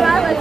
Mama.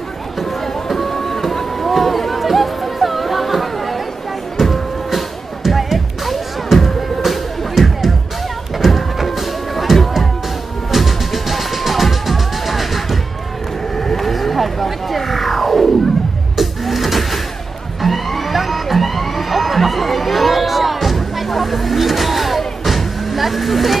Nice to see.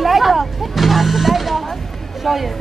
Let's Jetzt.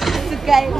Das ist so geil.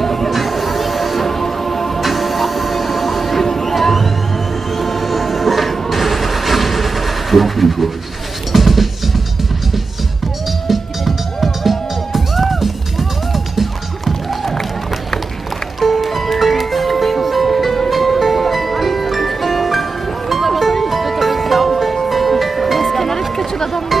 감사 합.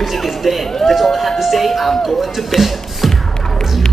Music is dead. That's all I have to say. I'm going to bed.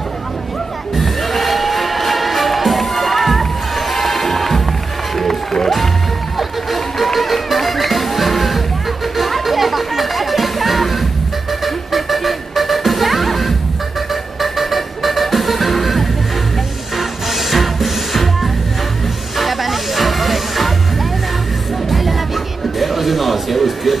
Good.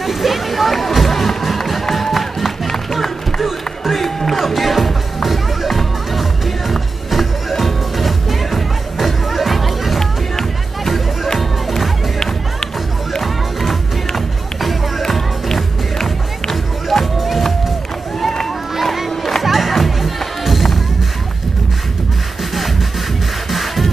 One, two, three, four.